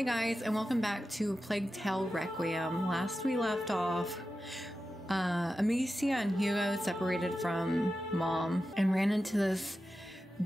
Hey guys, and welcome back to Plague Tale Requiem. Last we left off, uh, Amicia and Hugo separated from mom and ran into this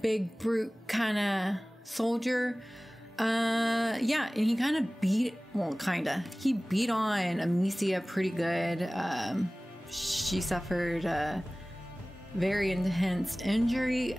big brute kind of soldier. Uh, yeah, and he kind of beat, well, kind of, he beat on Amicia pretty good. Um, she suffered a very intense injury.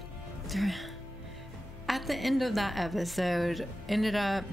At the end of that episode, ended up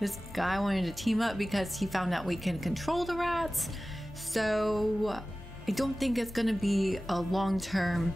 this guy wanted to team up because he found out we can control the rats. So I don't think it's gonna be a long-term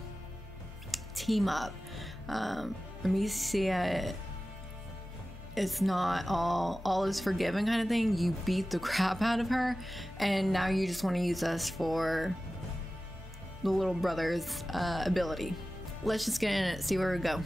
team up. Um, Amicia it's not all all is forgiven kind of thing. You beat the crap out of her, and now you just want to use us for the little brother's uh, ability. Let's just get in it, see where we go.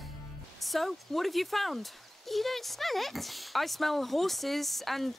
So, what have you found? You don't smell it? I smell horses and.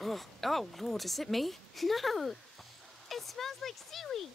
Oh, oh Lord, is it me? No. It smells like seaweed.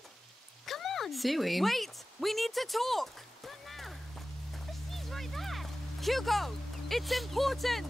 Come on. Seaweed. Wait! We need to talk! Not now. The sea's right there. Hugo! It's important!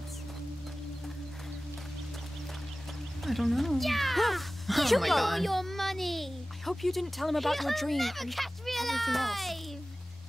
I don't know. Yeah. Oh Give my all God. your money. I hope you didn't tell him about He'll your dream never and catch me everything else. alive.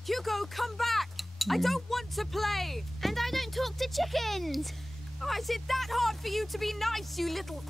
Hugo, come back! I hmm. don't want to play! And I don't talk to chickens. Oh, is it that hard for you to be nice, you little.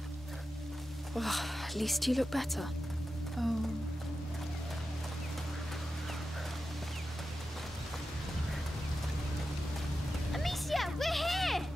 Oh, at least you look better. Oh. Amicia, we're here.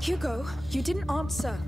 Hugo, you didn't answer.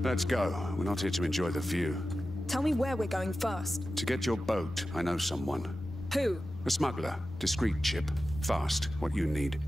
Let's go. We're not here to enjoy the view. Tell me where we're going first. To get your boat, I know someone. Who? A smuggler. Discreet chip. Fast. What you need.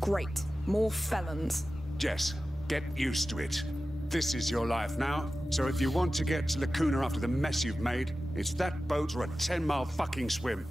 Great. More felons. Jess, get used to it. This is your life now. So if you want to get to La Cuna after the mess you've made, it's that boat or a 10-mile fucking swim.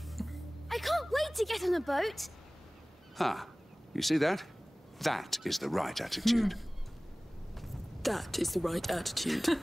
I can't wait to get on a boat. Huh. You see that? That is the right attitude. Hmm. That is the right attitude.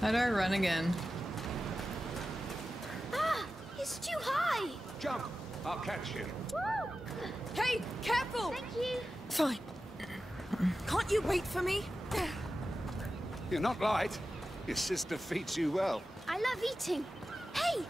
How do I run again? Ah, it's too high. Jump! I'll catch you. Woo. hey, careful! Thank you. Fine. Can't you wait for me? You're not light. Your sister feeds you well. I love eating. Hey,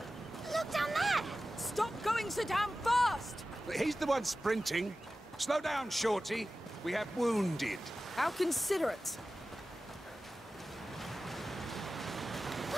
look down there. Stop going so damn fast! He's the one sprinting. Slow down, Shorty. We have wounded. How considerate.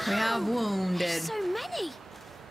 We have wounded. So many.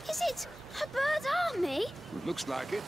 Is it a bird army? It looks like it.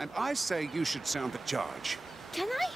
And I say you should sound the charge. Can I?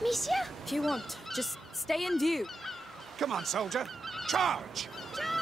Amicia? If you want, just stay in view. Come on, soldier. Charge! Charge!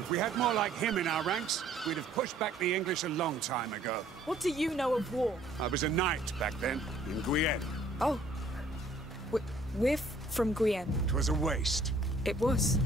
If we had more like him in our ranks, we'd have pushed back the English a long time ago. What do you know of war? I was a knight back then, in Guyenne. Oh. We- We're f- from Guyenne. It was a waste. It was.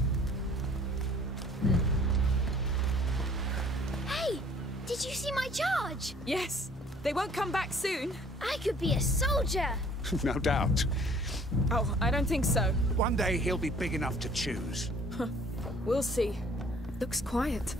Hey, did you see my charge? Yes. They won't come back soon. I could be a soldier. no doubt. Oh, I don't think so. One day he'll be big enough to choose. We'll see. Looks quiet.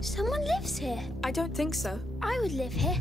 Someone lives here. I don't think so. I would live here,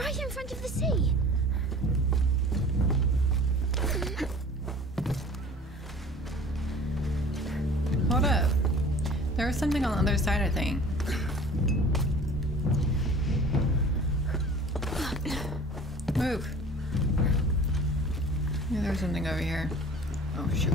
right in front of the sea. Hold up. There was something on the other side, I think. Move. Yeah, there's something over here. Oh, shoot.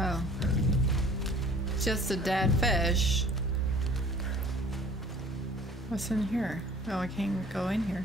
Oh. Just a dead fish. What's in here? Oh, I can't go in here.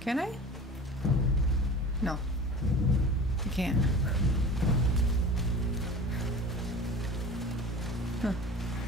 Can I? No. I can't.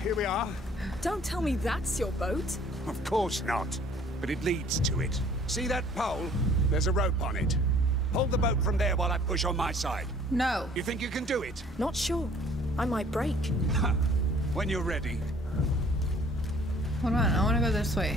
Here we are. Don't tell me that's your boat. Of course not. But it leads to it. See that pole? There's a rope on it. Pull the boat from there while I push on my side. No. You think you can do it? Not sure. I might break. when you're ready. Hold on, I want to go this way.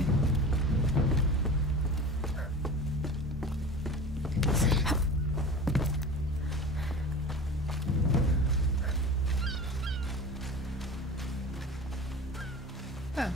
Oh,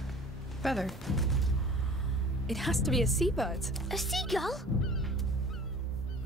feather. It has to be a seabird. A seagull?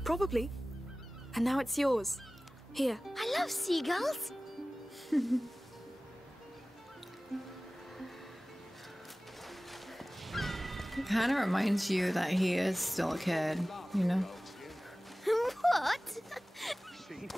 Probably. And now it's yours. Here. I love seagulls. It kind of reminds you that he is still a kid, you know? what? Turning.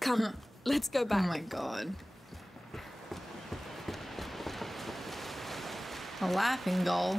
Come, let's go back. Oh my god. A laughing gull.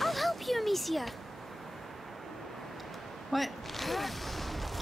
I'll help you, Amicia. What?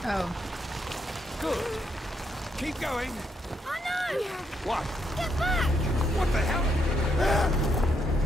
Oh. Good. Keep going. Oh no! What? Get back! What the hell? Ah!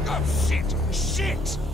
Oh, shit! Shit!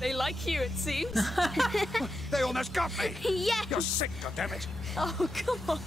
They like you, it seems. They almost got me! yes! You're sick, goddammit! oh, come on.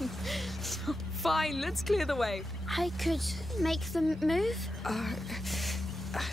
Fine, let's clear the way. I could make them move.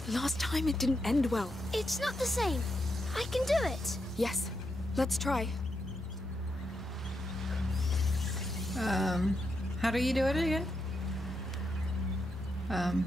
Last time it didn't end well. It's not the same. I can do it. Yes, let's try. Um, how do you do it again? Um,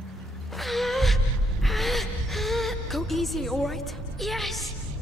Go easy, all right? Yes!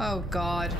oh god.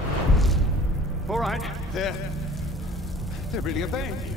All right, they're... They're really obeying you.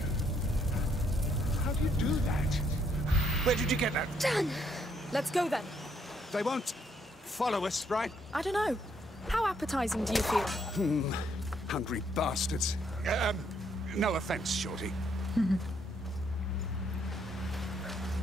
How do you do that? Where did you get that? Done! Let's go then. They won't follow us, right? I don't know. How appetizing do you feel? Hmm. Hungry bastards. Um, no offense, Shorty.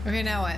Okay, now what?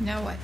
Now what?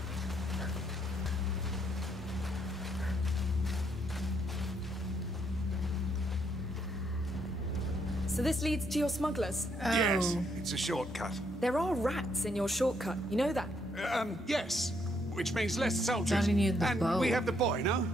So this leads to your smugglers. Oh. Yes, it's a shortcut. There are rats in your shortcut. You know that? Um, yes, which means less soldiers. Don't you need the and bow? we have the boy, no?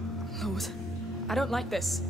Lord, I don't like this.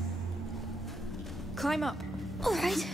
Climb up. All right.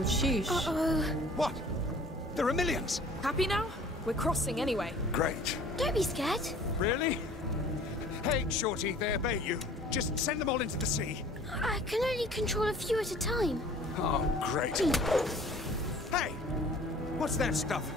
Oh, sheesh. Uh-oh. What? There are millions. Happy now? We're crossing anyway. Great. Don't be scared. Really? Hey, Shorty, they obey you. Just send them all into the sea. I can only control a few at a time. Oh, great. Hey! What's that stuff?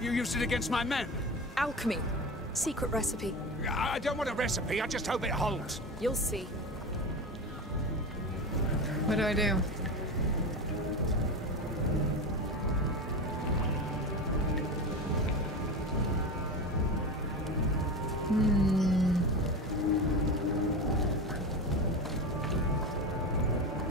You used it against my men. Alchemy. Secret recipe. I I don't want a recipe, I just hope it holds. You'll see. What do I do?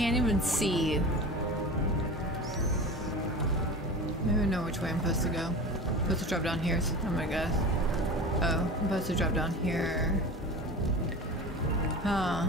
Can't even see. I don't know which way I'm supposed to go. supposed to drop down here, I'm oh gonna. Oh, I'm supposed to drop down here. Huh.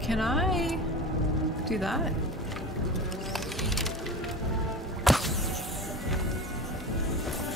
Can I do that?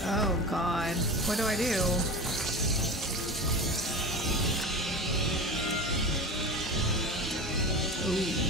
Oh god. What do I do? Ooh.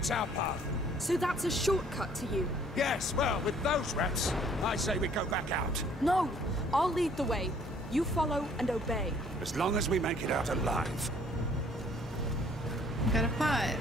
That's our path. So that's a shortcut to you. Yes, well, with those rats, I say we go back out. No! I'll lead the way. You follow and obey. As long as we make it out alive. Got a pot.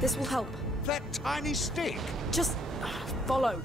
This will help. That tiny stick. Just uh, follow.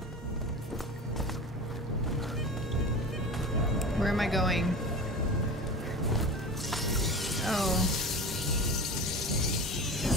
Where am I going? Oh.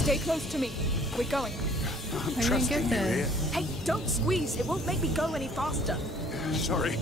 Stay close to me. We're going. I'm I trusting get you here. Hey, don't squeeze. It won't make me go any faster. Sorry.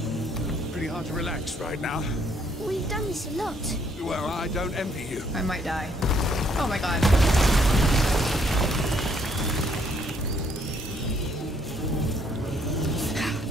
Pretty hard to relax right now. We've done this a lot. Well, I don't envy you. I might die. Oh my god.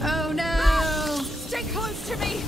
Oh no! Ah! Stay close to me.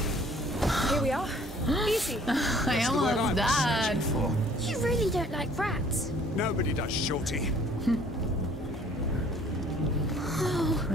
Here we are. Easy. I That's the word I almost died. for. You really don't like rats. Nobody does, Shorty.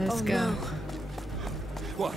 Let's Oh, go. no. What?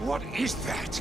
What is that?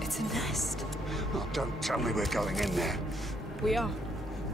It's a nest. Oh, don't tell me we're going in there. We are.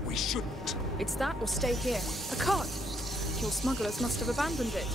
We shouldn't. It's that or stay here. A cart. Your smugglers must have abandoned it.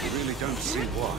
I really don't see why.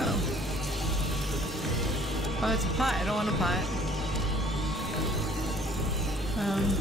Oh. Oh, it's a pot. I don't want a pot. Um,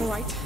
All right.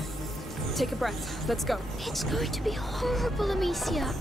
Take a breath. Let's go. It's going to be horrible, Amicia.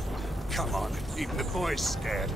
Come on, even the boy's scared.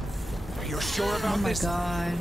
Are you sure about this? oh my this? god.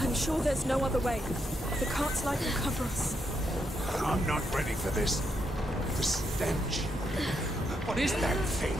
I'm sure there's no other way. The cart's light will cover us. I'm not ready for this. The stench. What is that thing?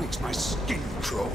Makes my skin crawl.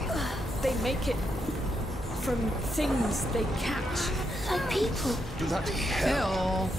They make it from things they catch. Like people. Bloody hell.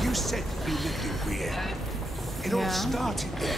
Ew. You said you lived in Weir. It all started there.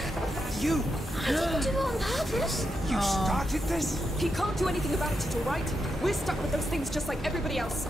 You, I didn't do it on purpose. you started this? He can't do anything about it, all right? We're stuck with those things just like everybody else.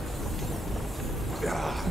Ah,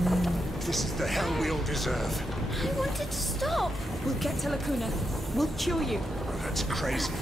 this is the hell we all deserve. I wanted to stop. We'll get to La Cuna. We'll cure you. Oh, that's crazy.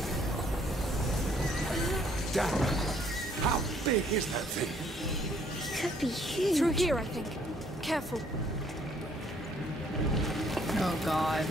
Damn. How big is that thing? It could be huge. Through here, I think. Careful. Oh god.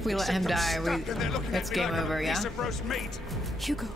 If we let him die, we stuck and they're looking it's game like over, yeah? Piece of roast meat. Hugo,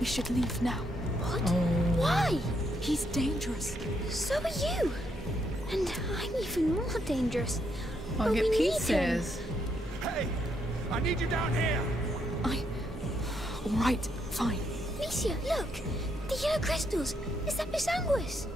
we should leave now. What? Oh. Why? He's dangerous. So are you. And I'm even more dangerous. I'll But get we need him. pieces. Hey! I need you down here! I... All right, fine. Amicia, look. The yellow crystals. Is that Bisanguis?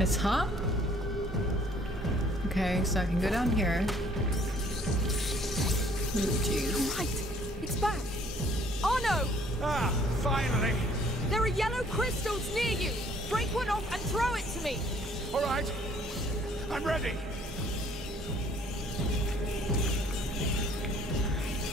It's huh? Okay, so I can go down here. Oh, jeez. All right, it's back. Arnaud, Ah, finally! there are yellow crystals near you. Break one off and throw it to me. All right. I'm ready.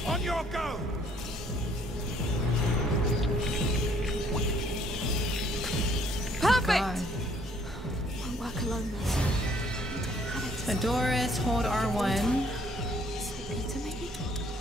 On your go! Perfect. God. Won't work alone, though. Have it. Odoris, hold R1.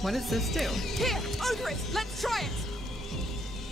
What does this do? Here, Odoris, let's try it.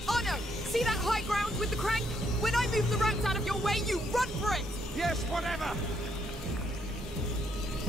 Oh, Arnaud, see that high ground with the crank? When I move the rats out of your way, you run for it. Yes, whatever!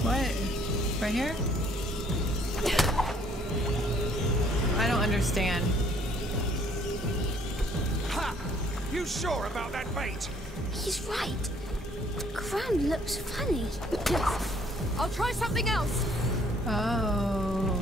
What? Right here? I don't understand. Ha! You sure about that bait? He's right. The ground looks funny. I'll try something else. Oh.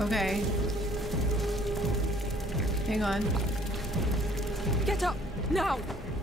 Okay. Hang on. Get up, now.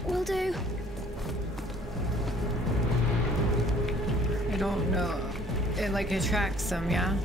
Will do. I don't know. It like attracts them, yeah?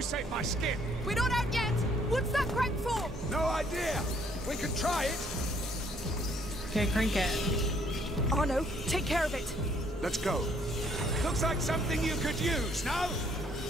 You saved my skin. We're not out yet. What's that crank for? No idea. We can try it. Okay, crank it. Oh, Arnaud, take care of it. Let's go. Looks like something you could use, no?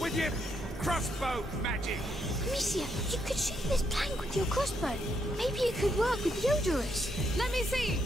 With your crossbow magic. Amicia, you could shoot this plank with your crossbow. Maybe it could work with the Odoris. Let me see.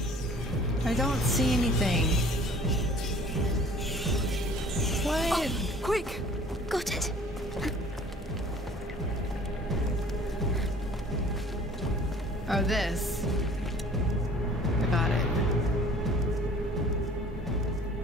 I don't see anything. What? Oh, quick! Got it. Oh, this. I got it.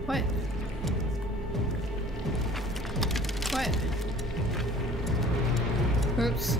What? What? Oops.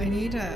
I need a.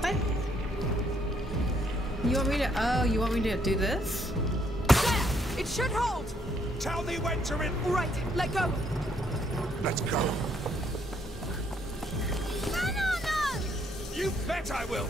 What? You want me to? Oh, you want me to do this? There! It should hold! Tell me when to in. Right, let go! Let's go. No, no, no! You bet I will.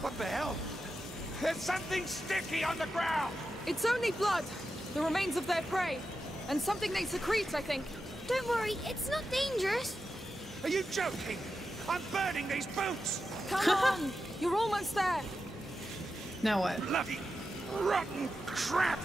What the hell? There's something sticky on the ground. It's only blood! The remains of their prey. And something they secrete, I think. Don't worry, it's not dangerous. Are you joking? I'm burning these boots. Come on! You're almost there! Now what? Bloody rotten crap.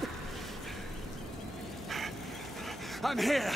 I'm here.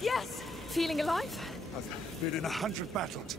Yes! Feeling alive? I've been in a hundred battles.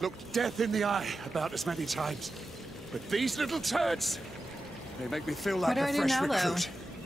Looked death in the eye about as many times. But these little turds, they make me feel like do a I do fresh now, though?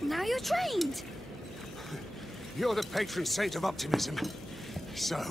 Now you're trained. You're the patron saint of optimism. So,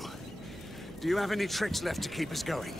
do you have any tricks left to keep us going?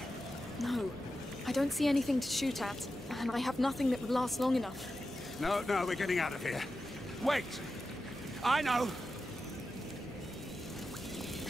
No. I don't see anything to shoot at. And I have nothing that would last long enough. No, no, we're getting out of here. Wait! I know!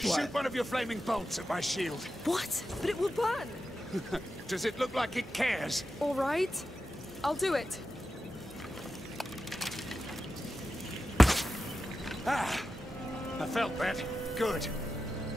What? Shoot one of your flaming bolts at my shield. What? But it will burn! Does it look like it cares? All right. I'll do it. Ah, I felt that. Good.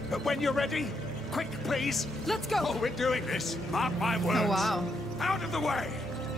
But when you're ready, quick, please. Let's go! Oh, we're doing this. Mark my words. Oh, wow. Out of the way.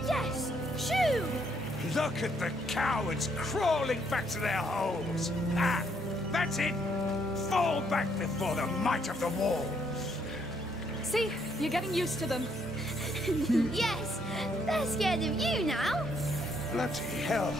Yes, shoo! Look at the cowards crawling back to their holes. Ah, that's it. Fall back before the might of the wall. See? You're getting used to them. Yes, they're scared of you now. Bloody hell.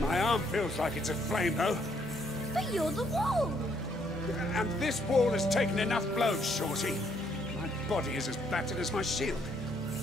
My arm feels like it's aflame, though. But you're the wall. And this wall has taken enough blows, Shorty. My body is as battered as my shield.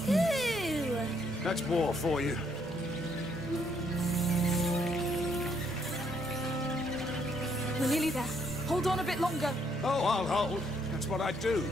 Ooh. That's war for you. We're nearly there. Hold on a bit longer. Oh, I'll hold. That's what I do.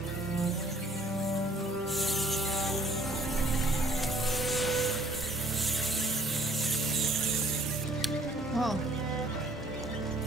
Oh. Well,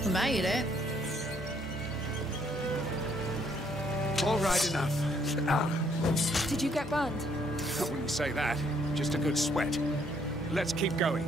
we made it. Ah, Did you get burned? I wouldn't say that. Just a good sweat. Let's keep going.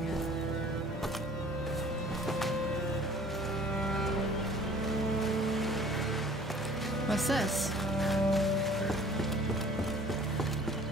What's this?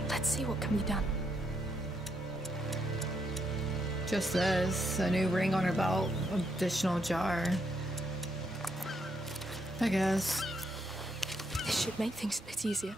Let's see what can be done. Just this. A new ring on her belt. Additional jar. I guess. This should make things a bit easier.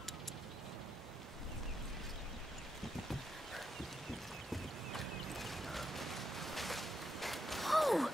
Oh,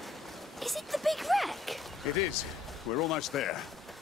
is it the big wreck? It is. We're almost there.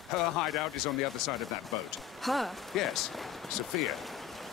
Her hideout is on the other side of that boat. Her? Yes, Sophia,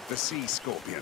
the sea scorpion.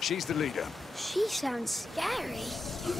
She's the leader. She sounds scary.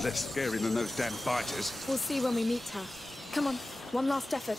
Less scary than those damn fighters. We'll see when we meet her. Come on, one last effort.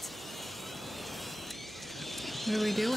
What are we doing?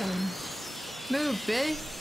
Move, bitch.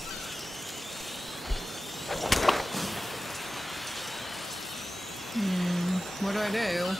Hmm, what do I do?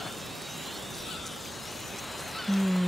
Hmm.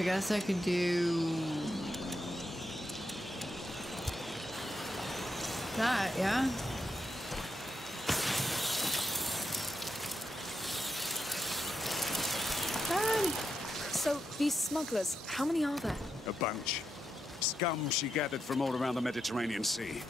I guess I could do that, yeah? Um, so, these smugglers, how many are there? A bunch. Scum she gathered from all around the Mediterranean Sea.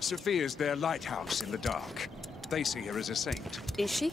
Sophia's their lighthouse in the dark. They see her as a saint. Is she?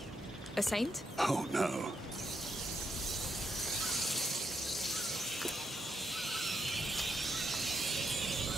A saint? Oh no.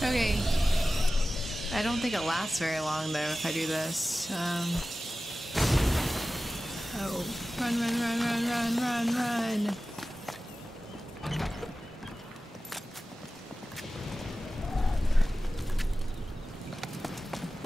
Okay. I don't think it lasts very long though if I do this. Um, Run, run, run, run, run, run, run.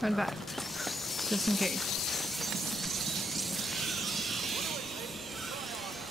Run back. Just in case.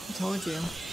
I told you.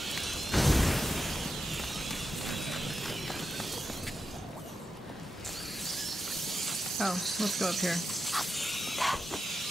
Oh, let's go up here.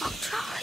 I'll try.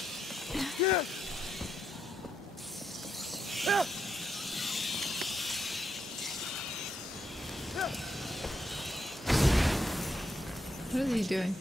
What is he doing?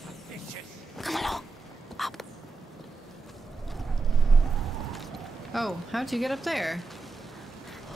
Come along. Up. Oh, how'd you get up there?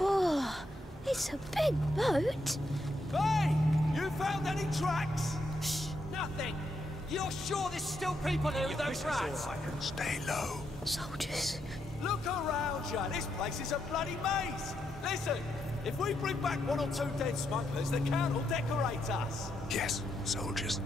Oh, it's a big boat. Hey! You found any tracks? Shh! Nothing! You're sure there's still people here with those rats? Stay low. Soldiers. Look around you! This place is a bloody maze! Listen! If we bring back one or two dead smugglers, the Count will decorate us! Yes, soldiers.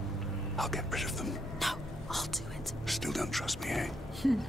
I'll get rid of them. No, I'll do it. Still don't trust me, eh? Hmm.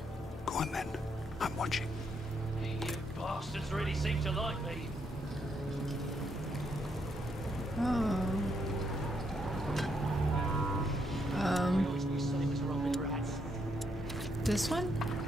Go on then. I'm watching. You bastards really seem to like me. Oh. This one?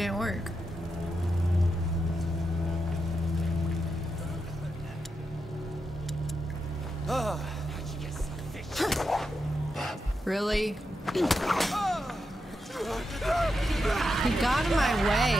Didn't work. Really? He got in my way.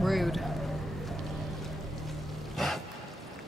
Rude.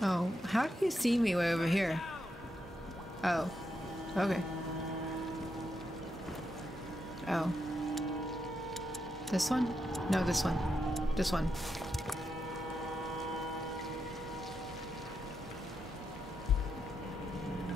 Oh, how do you see me way over here? This one? No, this one. This one.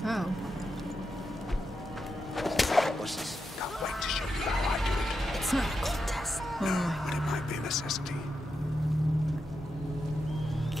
Oh. What's this? Can't wait to show you how I do it. It's not a contest. But it might be a necessity.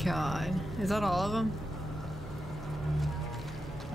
God. Is that all of them?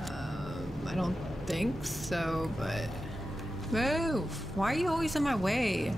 Um, I don't think so, but... Move! Why are you always in my way?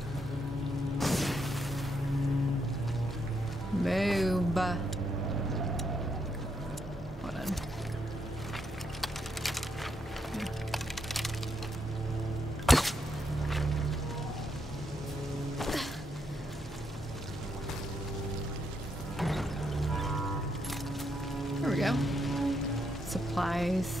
Supplies.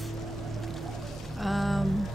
Um.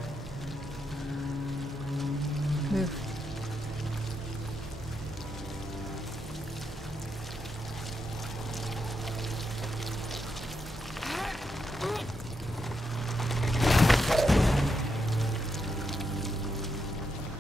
Move.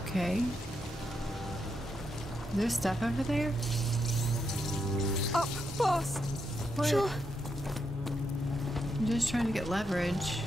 Okay. There's stuff over there? Up boss! What? Sure. Just trying to get leverage.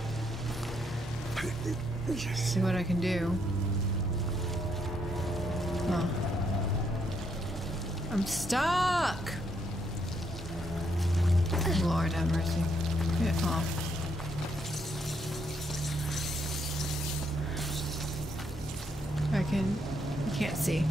See what I can do. I'm stuck! Lord have mercy. Get off. I can... I can't see.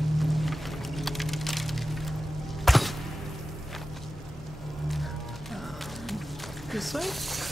Um, this way?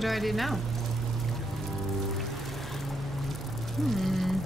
What do I do now? Hmm.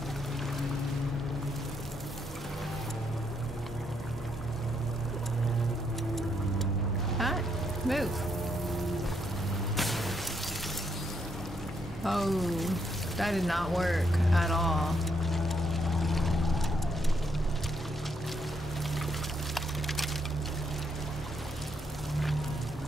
Ah, move. Oh, that did not work at all.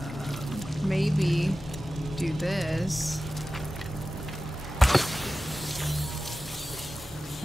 Um, maybe do this.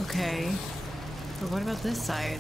Okay. But what about this side?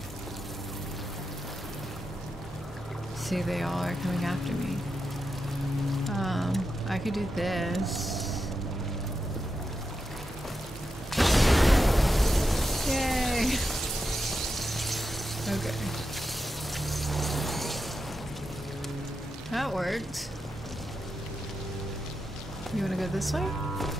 See, they all are coming after me. Um, I could do this. Yay! Okay. That worked. You wanna go this way?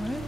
What?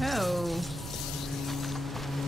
No.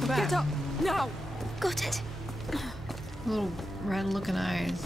Go back. Get up! Now! Got it. Little red looking eyes.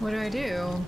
What do I do?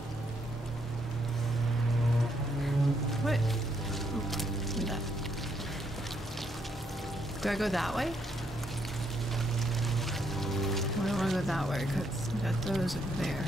What? Oh, that. Do I go that way? Because those over there.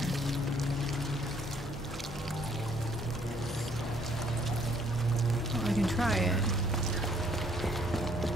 Well, I can try it.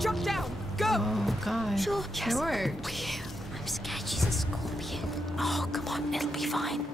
Jump down! Go! Oh god. Sure. It worked. I'm scared she's a scorpion. Oh, come on. It'll be fine.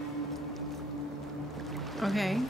Okay.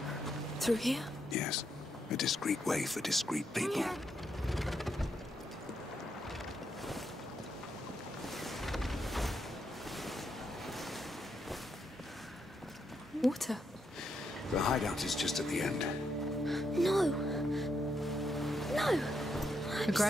Through here? Yes. A discreet way for discreet people. Oh,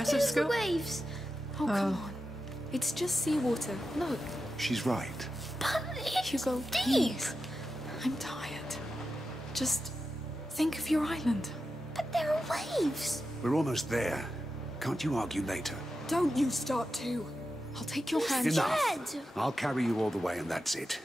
I'm Aggressive the waves. Oh, come oh. on. It's just seawater. Look. She's right. But it's Hugo, deep. please. I'm tired. Just think of your island. But there are waves. We're almost there. Can't you argue later? Don't you start too. I'll take your hand. Enough. Scared. I'll carry you all the way and that's it.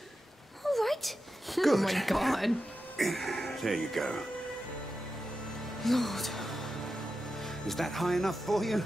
All right. Good. Oh my god. There you go. Lord. Is that high enough for you?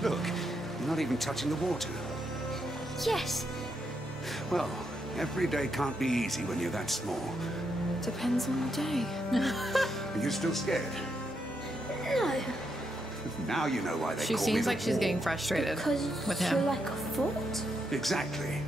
Look, you're not even touching the water. Yes. Well, every day can't be easy when you're that small. Depends on the day. Are you still scared? No. Now you know why they She call me seems the like she's Wall. getting frustrated Because with you're him. like a fort. Exactly.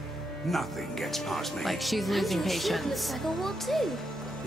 Nothing gets past me. Like she's losing your ship looks patience. like a wall too.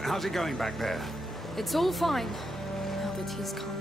How's it going back there? It's all fine. Now that he's calmed down.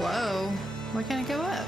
Whoa. Why can't I go up?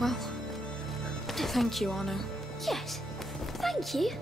Well, thank you, Arnaud. Yes. Thank you.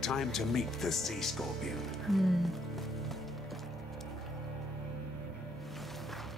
Time to meet the sea scorpion. Hmm.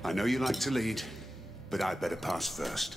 I know you like to lead, but I'd better pass first.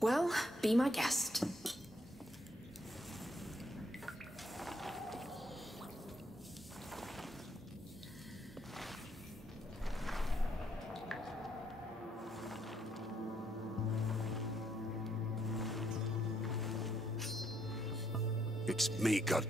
Well, be my guest.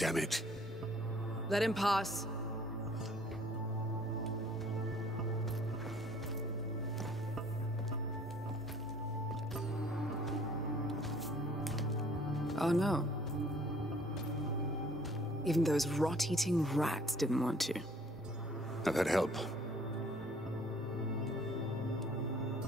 Me, goddammit. Let him pass. Oh no. Even those rot eating rats didn't want to. I've had help.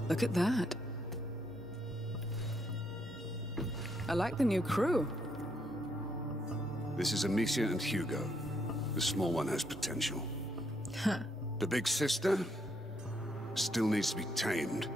Look at that. I like the new crew. This is Amicia and Hugo. The small one has potential. The big sister still needs to be tamed.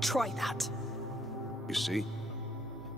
Try that. You see?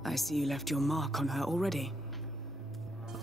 I see you left your mark on her already.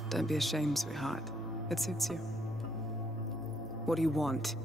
Don't be ashamed, sweetheart. It suits you. What do you want?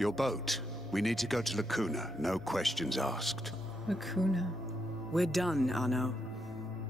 Your boat. We need to go to La Cuna, no questions asked. La Cuna. We're done, Arnaud.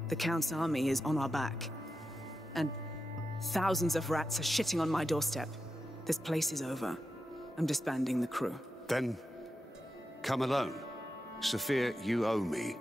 The Count's army is on our back. And thousands of rats are shitting on my doorstep. This place is over. I'm disbanding the crew. Then, come alone. Sophia, you owe me.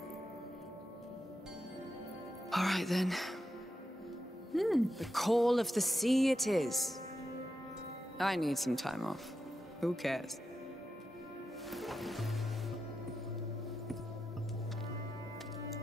All right, then. Hmm, the call of the sea it is. I need some time off. Who cares?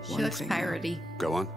She One looks thing, though. piratey. Go on.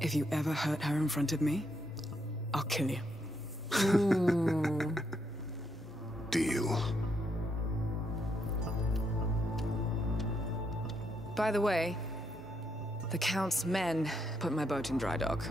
If you ever hurt her in front of me, I'll kill you. Deal. By the way, the Count's men put my boat in dry dock.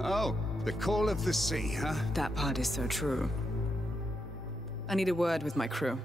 Oh, the call of the sea, huh? That part is so true. I need a word with my crew.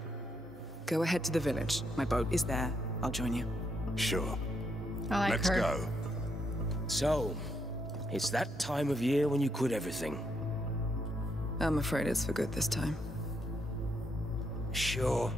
Go ahead to the village. My boat is there. I'll join you. Sure. I like Let's her. go. So, it's that time of year when you quit everything. I'm afraid it's for good this time. Sure.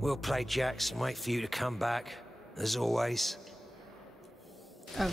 We'll play jacks and wait for you to come back, as always. Oh.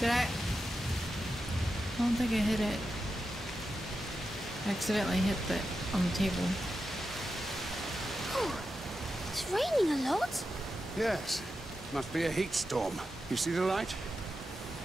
Did I? I don't think I hit it. I accidentally hit the on the table. Oh, it's raining a lot. Yes. Must be a heat storm. You see the light?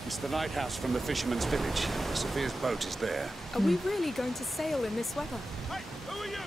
It's the lighthouse from the fisherman's village. Sophia's boat is there. Are we really going to sail in this weather? Hey, who are you?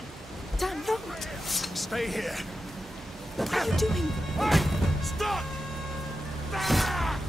Dan, not! Stay here. What are you doing? Hey! Stop! Ah!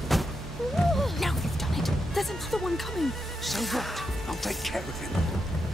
Now you've done it. There's another one coming. So what? I'll take care of him.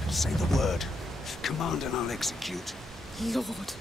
Say the word. Command and I'll execute. Lord.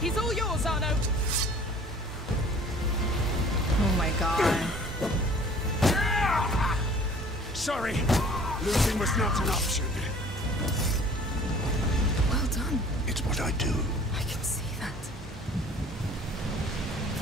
He's all yours, Arnaud. Oh my god. Sorry. Losing was not an option. Well done. It's what I do. I can see that.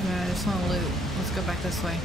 Yeah, I just want to loot. Let's go back this way.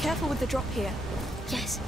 Careful with the drop here. Yes.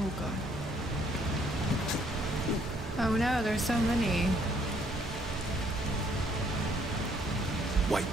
Oh god. Oh no, there's so many. Wait.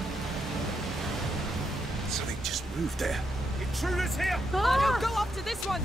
Something just moved there. Intruders here! Ah! Arnaud, go after this one.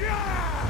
Yeah!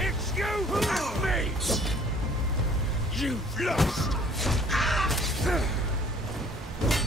It's you and me! You've lost!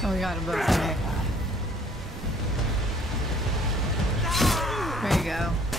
Oh, we got them both in there. There you go.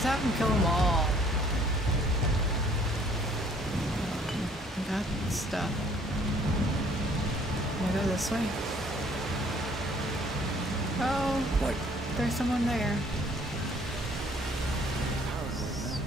Just have him kill them all. I got stuff. Can I go this way? Oh, what? there's someone there.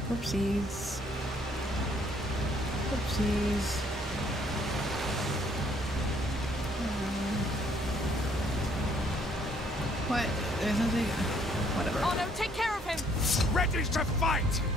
Whoopsies. Whoopsies. Um, What? There's nothing. Ready to fight!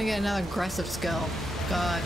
Gonna get another aggressive skill. God.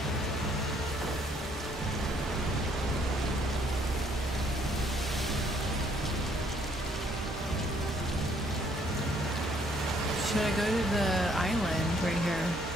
Should I go to the island right here?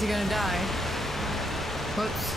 He gonna die? Whoops.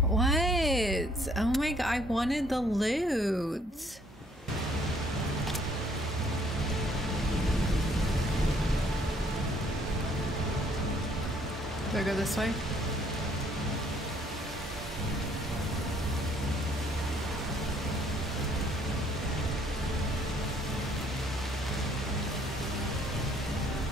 What? Oh my god, I wanted the loot. Do I go this way?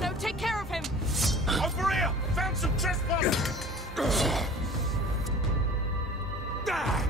Arnaud, take care of him! Over here! Found some trespassers! ah!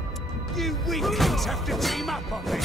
You weaklings have to team up on me!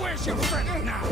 Where's your friend now?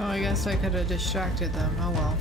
Oh, I guess I could have distracted them. Oh well.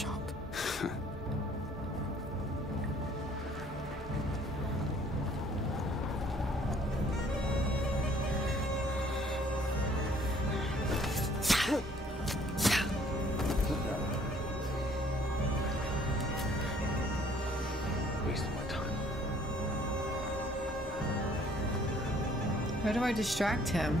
Distract him?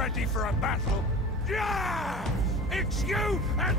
Ready for a battle. Yeah! It's you and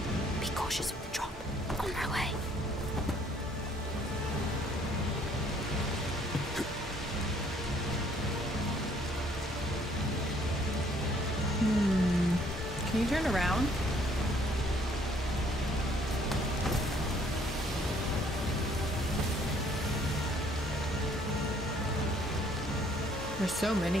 so many.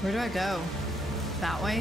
Where do I go? That way?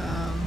Um.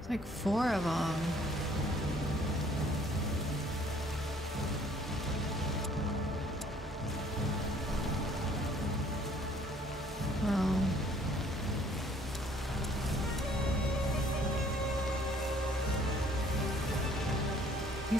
It's like four of them.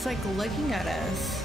Like looking at us.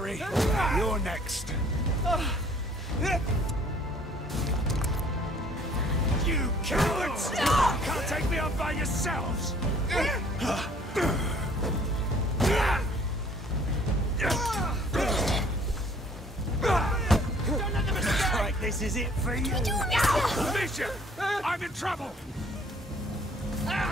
Don't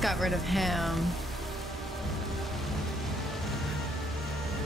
just got rid of him.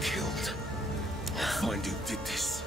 Killed. I'll find who did this.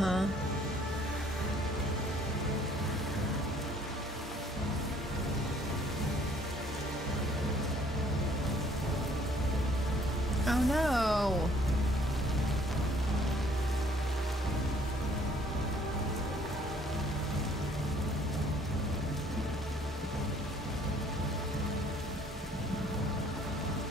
Uh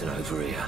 Nothing over here.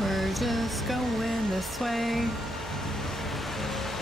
We're just going this way.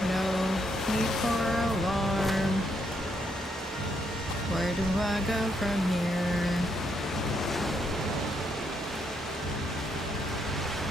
No need for alarm. Where do I go from here?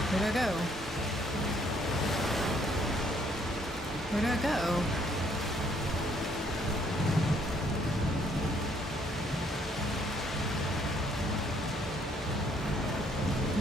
Where do I go? Where do I go?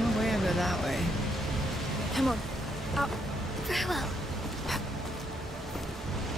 No way I go that way. Come on. Up. Very well.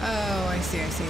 Oh, I see, I see.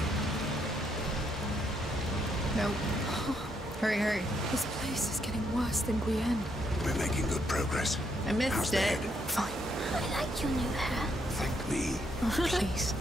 Nope. Hurry, hurry. This place is getting worse than Guyenne. We're making good progress. I missed How's it. head? Fine. I like your new hair. Thank me. Oh, Please.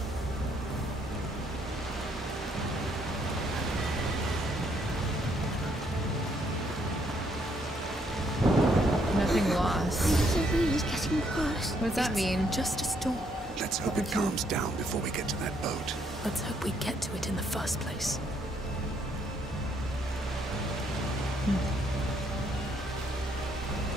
Nothing lost. The wind is getting worse. What does that mean? Just a storm. Let's hope it calms down before we get to that boat. Let's hope we get to it in the first place.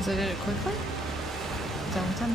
Because I did it quickly? Is that what that?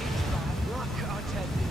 It's bad luck, I tell you.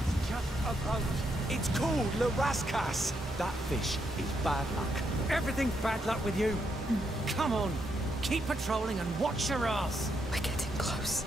It's just a boat. It's called Le Rascasse. That fish is bad luck. Everything's bad luck with you. Mm. Come on, keep patrolling and watch your ass. We're getting close.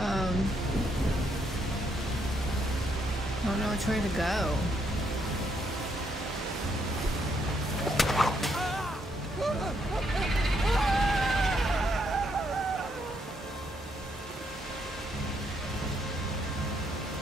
Um. I don't know which way to go.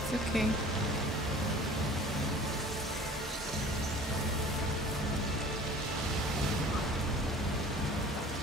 It's okay.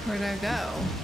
Where'd I go?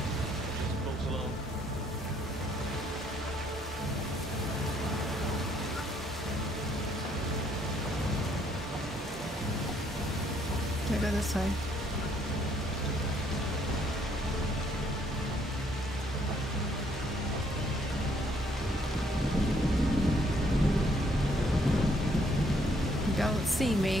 See me.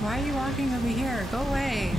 Why are you walking over here? Go away.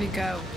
Where'd go?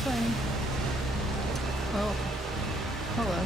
Oh, going this way. Oh. Hello.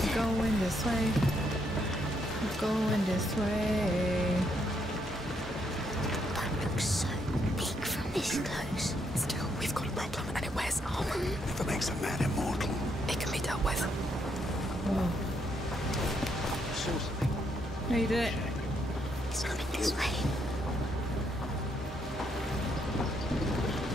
We're going this way. We're going this way. That looks so big from this close. Still, we've got a problem and it wears armor. Never hmm. makes a man immortal. It can be dealt with. Oh. Saw. No, you did it.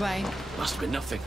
Bye bye. Must have been nothing.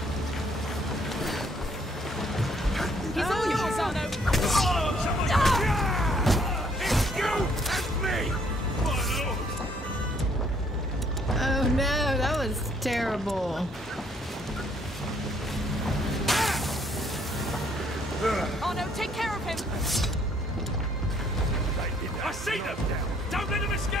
Don't let them escape!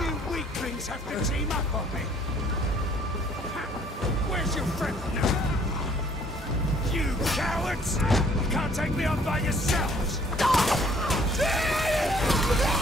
You weaklings have to team up! Where's your friend now? You cowards! You can't take me on by yourselves!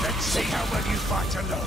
Let's see how well you fight alone!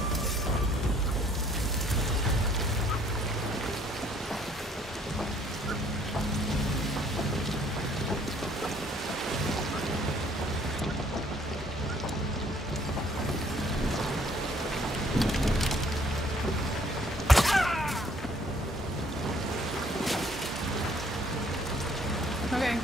Okay.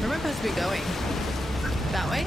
Where am I supposed to be going? That way?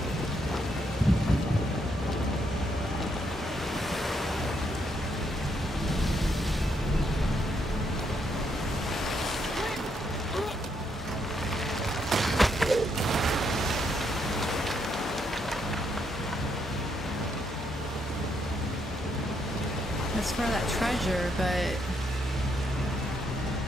Let's ask for that treasure, but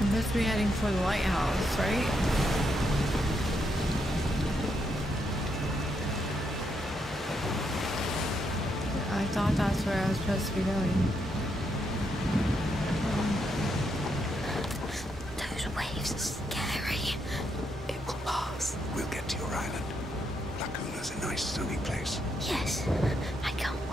I'm supposed to be heading for the lighthouse, right? I thought that's where I was supposed to be going.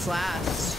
How this last?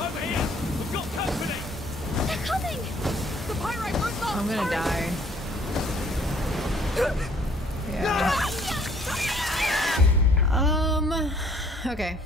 Over here! We've got company! They're coming! The pyrite won't last! I'm gonna Hurry! die. Yeah. Um. Okay.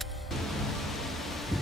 I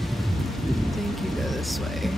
think you go this way.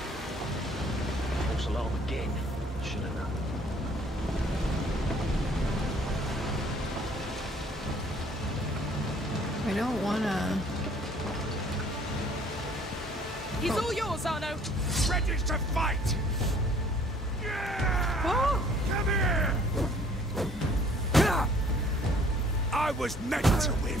Was meant to win.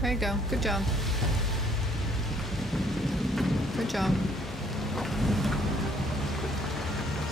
There you go. Good job. Good job.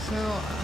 So. Uh,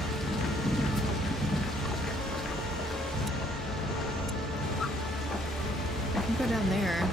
I can go down there.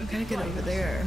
I gotta get over there.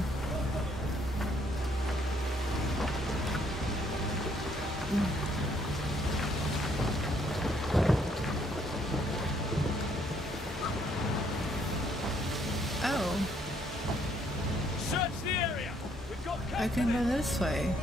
Got I go this way.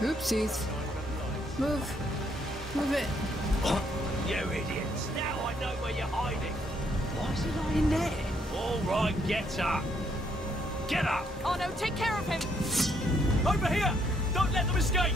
Oopsies. Move. Move it. You idiots! Now I know where you're hiding. Why is he lying there? All right, get up. Get up! Arnaud, take care of him! Over here! Don't let them escape!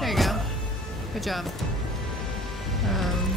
There you go. Good job. Um.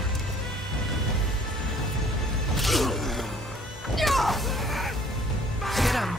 Get him.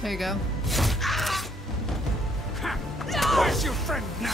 There you go. Where's your friend now?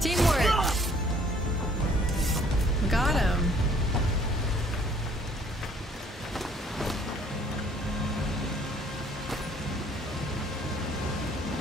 Teamwork. We got him.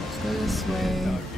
Let's go this way.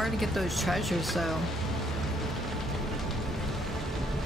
Hard to get those treasures though.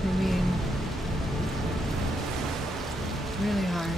I mean, really hard.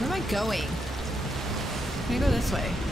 Where am I going? Can I go this way?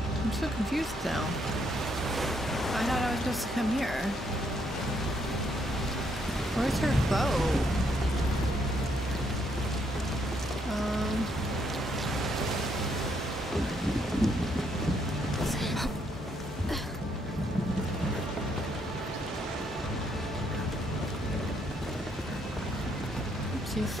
Oopsies.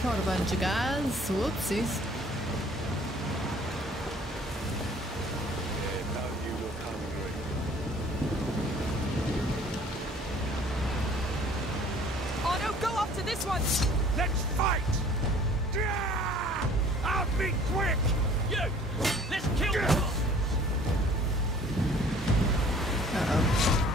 Killed a bunch of guys. Whoopsies.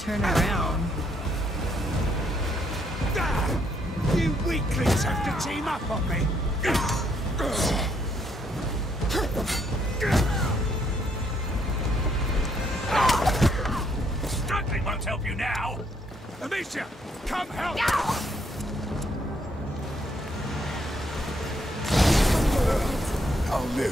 Turn around.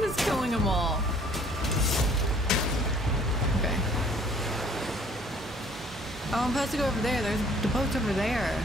Just killing them all. Okay. Oh, I'm supposed to go over there. There's the boat's over there.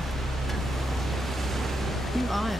You on?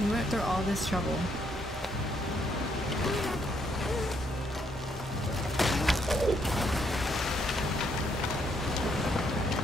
We went through all this trouble.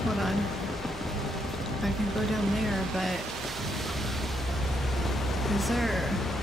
Hold on. I can go down there, but is there?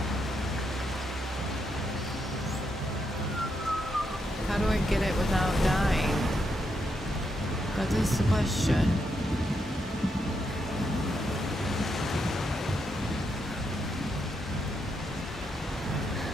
Do I get it without dying? That is the question.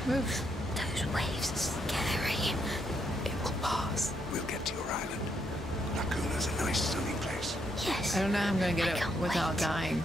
Move. Those waves are scary. It will pass. We'll get to your island. La Cuna's a nice sunny place. Yes. I don't know how I'm gonna get I it without wait. dying.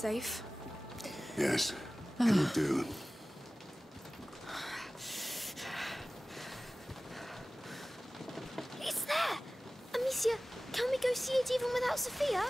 Safe. Yes, it'll do. It's there. Amicia, can we go see it even without Sophia?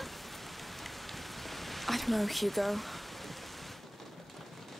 I don't know, Hugo.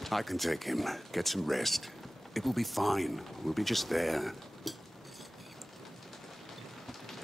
I can take him. Get some rest. It will be fine. We'll be just there.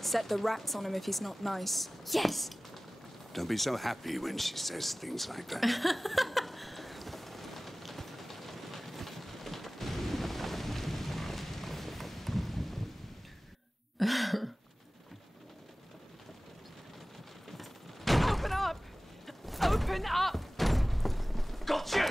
Set the rats on him if he's not nice. Yes. Don't be so happy when she says things like that. Open up! Open up! Got you!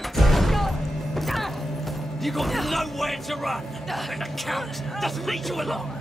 You got nowhere to run! And the Count doesn't lead you along!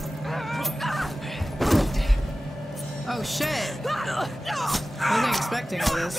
Oh shit! I wasn't expecting all this.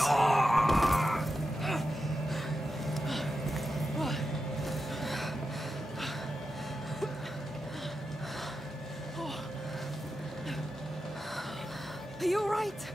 Are you alright?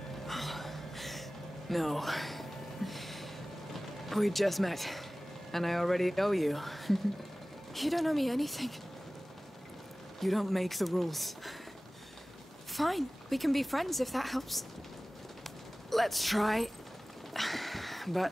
No. We just met, and I already owe you. You don't owe me anything. You don't make the rules. Fine, we can be friends if that helps. Let's try. But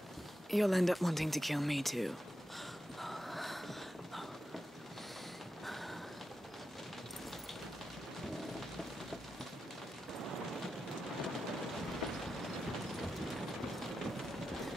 you'll end up wanting to kill me too.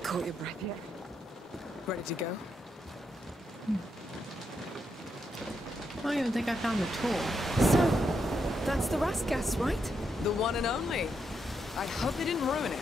Caught your breath yet? Ready to go? Hmm. I don't even think I found the tool. So, that's the Rascasse, right? The one and only. I hope they didn't ruin it.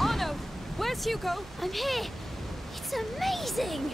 Arnaud, where's Hugo? I'm here. It's amazing.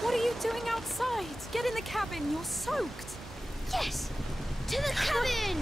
What are you doing outside? Get in the cabin, you're soaked. Yes. To the cabin.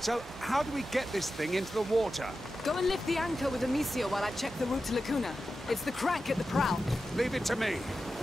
So, how do we get this thing into the water? Go and lift the anchor with Amicia while I check the route to La Cuna. It's the crank at the prow. Leave it to me.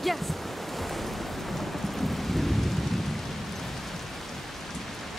Yes.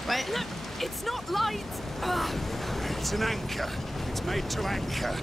Wait. No, it's not light. Ah, It's an anchor. It's made to anchor.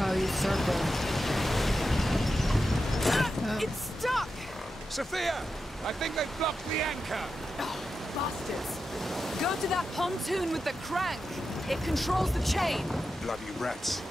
Oh, you circle. ah, It's stuck. Sophia! I think they've blocked the anchor. Oh, bastards. Go to that pontoon with the crank. It controls the chain. Bloody rats.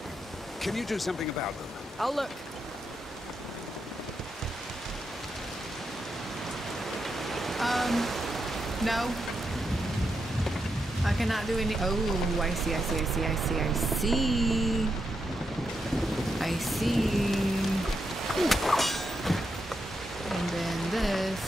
Can you do something about them? I'll look. Um, no. I cannot do any. Oh, I see, I see, I see, I see, I see. I see. And then this.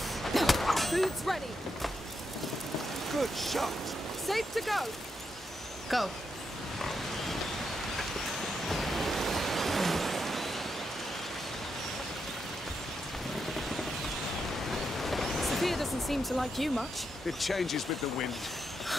Food's ready. Good shot. Safe to go. Go. Sophia doesn't seem to like you much. It changes with the wind.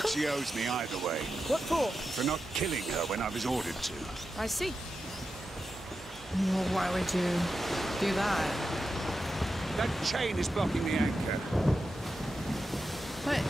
But she owes me either way. What for? For not killing her when I was ordered to. I see. Well, why would you do that? That chain is blocking the anchor. What?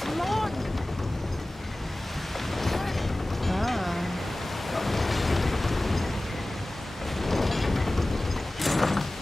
Come on! Ah.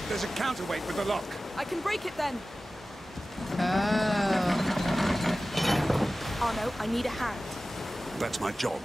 There's a counterweight with the lock. I can break it then. Oh. Arnaud, I need a hand. That's my job.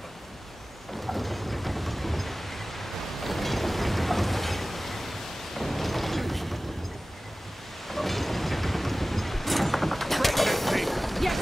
Break that thing. Yes.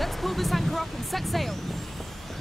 Let's pull this anchor up and set sail.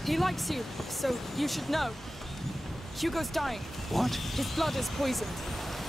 He likes you, so you should know. Hugo's dying. What? His blood is poisoned.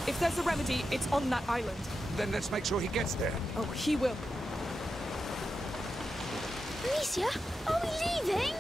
If there's a remedy, it's on that island. Then let's make sure he gets there. Oh, he will. Amicia, are we leaving?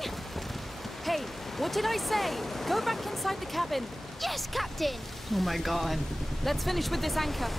Hey, what did I say? Go back inside the cabin. Yes, Captain. Oh my god. Let's finish with this anchor.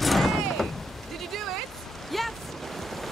Hey! Did you do it? Yes!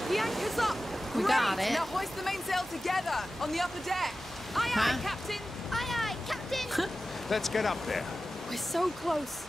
The anchor's up! We Great! got it. Now hoist the mainsail together on the upper deck. Aye, Huh? aye, Captain! Aye, aye, Captain. Let's get up there. We're so close.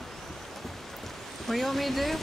What do you want me to do?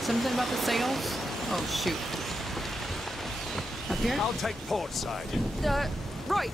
Something about the sails? Oh, shoot. Up here? I'll take port side. Uh, right.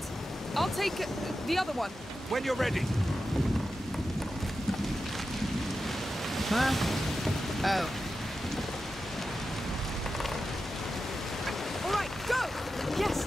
I'll take uh, the other one. When you're ready. Huh? Oh. All right, go! Yes,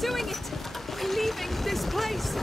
we're doing it! We're leaving this place!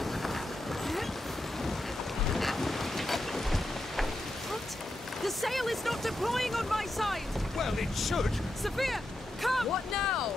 What? The sail is not deploying on my side! Well, it should. Sophia, come! What now?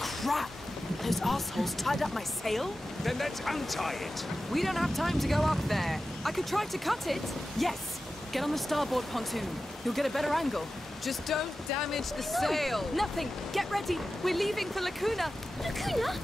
Crap! Those assholes tied up my sail? Then let's untie it. We don't have time to go up there. I could try to cut it. Yes! Get on the starboard pontoon. You'll get a better angle. Just don't damage the sail. Nothing. Get ready. We're leaving for La Cuna. Lacuna?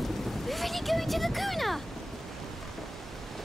We're really going to La Cuna?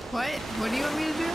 What? What do you want me to do?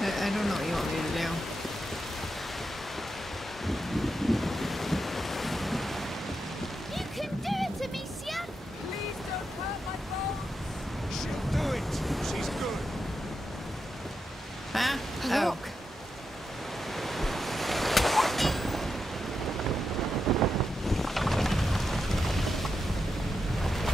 I, I don't know what you want me to do.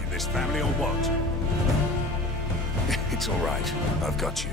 In this family, or what? it's all right. I've got you.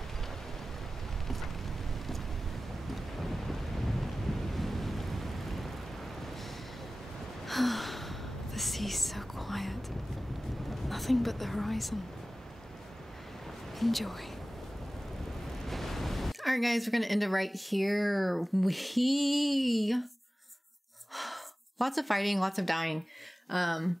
Guys, we're gonna end it right here. We lots of fighting, lots of dying. Um,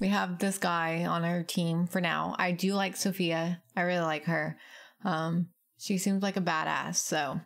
we have this guy on our team for now. I do like Sophia. I really like her. Um, she seems like a badass. So,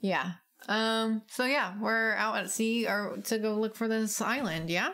yeah. Um, so yeah, we're out at sea or to go look for this island. Yeah.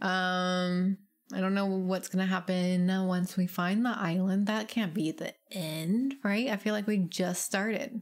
Um, I don't know what's gonna happen once we find the island. That can't be the end, right? I feel like we just started.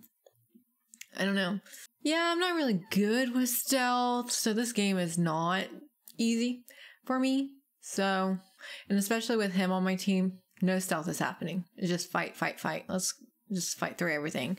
I don't know. Yeah, I'm not really good with stealth, so this game is not easy for me. So, and especially with him on my team, no stealth is happening. It's just fight, fight, fight. Let's just fight through everything.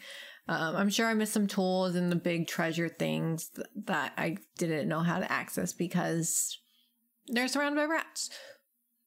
Um, I'm sure I missed some tools and the big treasure things th- that I didn't know how to access because they're surrounded by rats.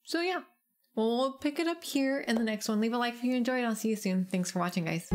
So yeah, we'll pick it up here in the next one. Leave a like if you enjoyed. I'll see you soon. Thanks for watching, guys.